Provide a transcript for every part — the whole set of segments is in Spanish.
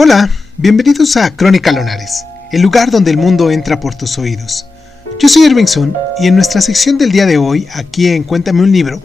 Hola, bienvenidos a Crónica Lonares, el lugar donde el mundo entra por tus oídos. Yo soy Irvingson y en nuestra sección del día de hoy, aquí en Cuéntame un libro,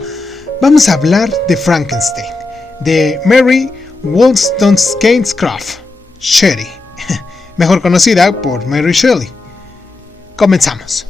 vamos a hablar de Frankenstein, de Mary Wollstonecraft Shelley, mejor conocida por Mary Shelley. Comenzamos.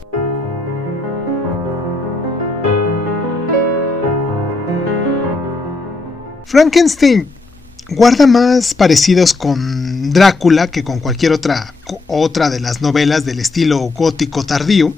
Frankenstein guarda más parecidos con Drácula que con cualquier otra, otra de las novelas del estilo gótico tardío,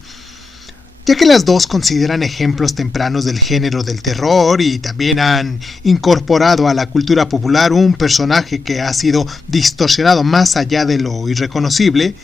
ya que las dos consideran ejemplos tempranos del género del terror y también han incorporado a la cultura popular un personaje que ha sido distorsionado más allá de lo irreconocible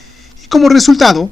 y como resultado,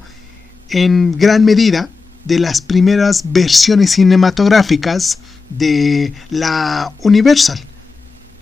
en gran medida, de las primeras versiones cinematográficas de la Universal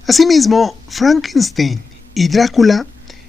Asimismo, Frankenstein y Drácula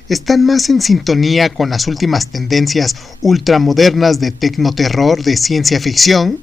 están más en sintonía con las últimas tendencias ultramodernas de tecnoterror de ciencia ficción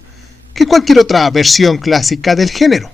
que cualquier otra versión clásica del género.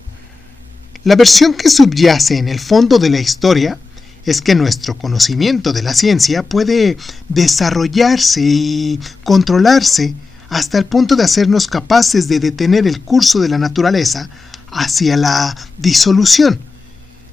La versión que subyace en el fondo de la historia es que nuestro conocimiento de la ciencia puede desarrollarse y controlarse hasta el punto de hacernos capaces de detener el curso de la naturaleza hacia la disolución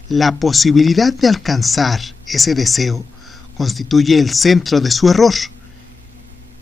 la posibilidad de alcanzar ese deseo constituye el centro de su error.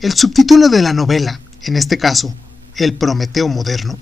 El subtítulo de la novela, en este caso, El Prometeo moderno,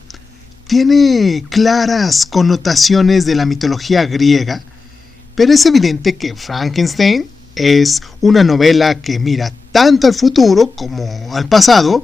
tiene claras connotaciones de la mitología griega, pero es evidente que Frankenstein es una novela que mira tanto al futuro como al pasado,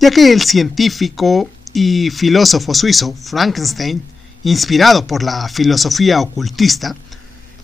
ya que el científico y filósofo suizo Frankenstein inspirado por la filosofía ocultista,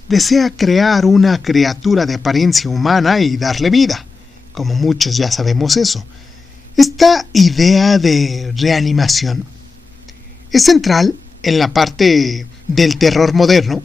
desea crear una criatura de apariencia humana y darle vida, como muchos ya sabemos eso. Esta idea de reanimación es central en la parte del terror moderno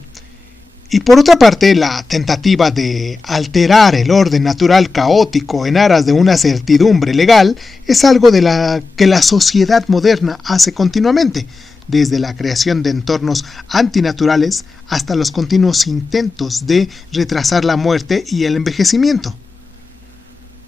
y por otra parte la tentativa de alterar el orden natural caótico en aras de una certidumbre legal es algo de la que la sociedad moderna hace continuamente, desde la creación de entornos antinaturales hasta los continuos intentos de retrasar la muerte y el envejecimiento.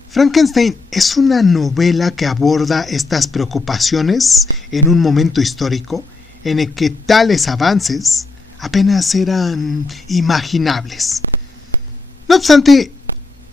Frankenstein es una novela que aborda estas preocupaciones en un momento histórico en el que tales avances apenas eran imaginables. No obstante,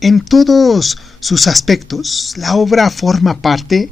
en todos sus aspectos, la obra forma parte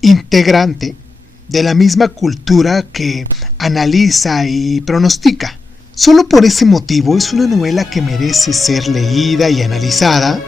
integrante de la misma cultura que analiza y pronostica. Solo por ese motivo es una novela que merece ser leída y analizada.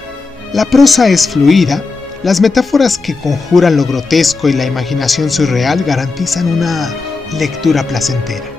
La prosa es fluida, las metáforas que conjuran lo grotesco y la imaginación surreal garantizan una lectura placentera.